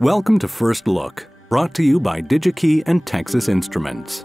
Welcome to First Look, brought to you by DigiKey and Texas Instruments.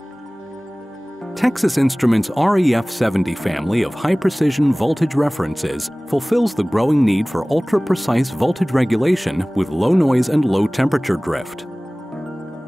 Texas Instruments' REF70 family of high-precision voltage references fulfills the growing need for ultra-precise voltage regulation with low noise and low temperature drift.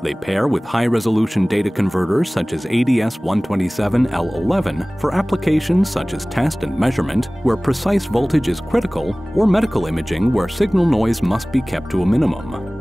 They pair with high-resolution data converters such as ADS-127L11 for applications such as test and measurement where precise voltage is critical or medical imaging where signal noise must be kept to a minimum.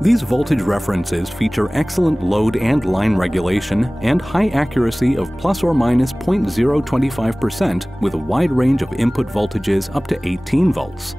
These voltage references feature excellent load and line regulation and high accuracy of plus or minus 0.025% with a wide range of input voltages up to 18 volts.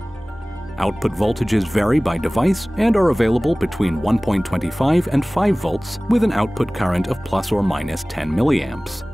Output voltages vary by device and are available between 1.25 and 5 volts with an output current of plus or minus 10 milliamps.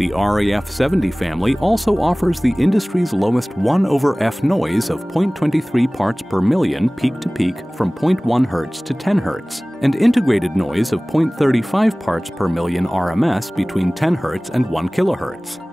The REF70 family also offers the industry's lowest 1 over F noise of 0.23 parts per million peak to peak from 0.1 Hz to 10 Hz, and integrated noise of 0.35 parts per million RMS between 10 Hz and 1 kHz.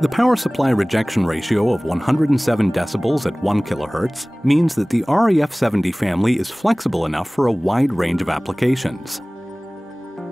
The power supply rejection ratio of 107 decibels at 1 kHz means that the REF70 family is flexible enough for a wide range of applications.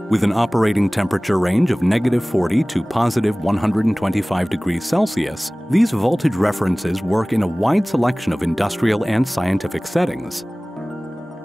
With an operating temperature range of negative 40 to positive 125 degrees Celsius, these voltage references work in a wide selection of industrial and scientific settings.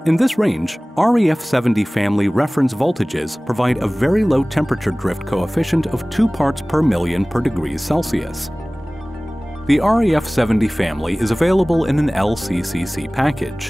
In this range, REF70 family reference voltages provide a very low temperature drift coefficient of 2 parts per million per degree Celsius. The REF70 family is available in an LCCC package.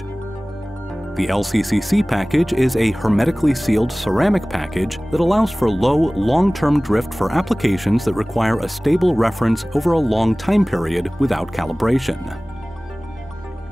The LCCC package is a hermetically sealed ceramic package that allows for low, long-term drift for applications that require a stable reference over a long time period without calibration.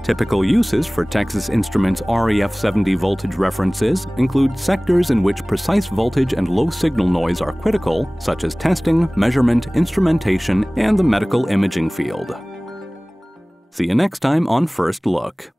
Typical uses for Texas Instruments REF70 voltage references include sectors in which precise voltage and low signal noise are critical, such as testing, measurement, instrumentation, and the medical imaging field. See you next time on First Look.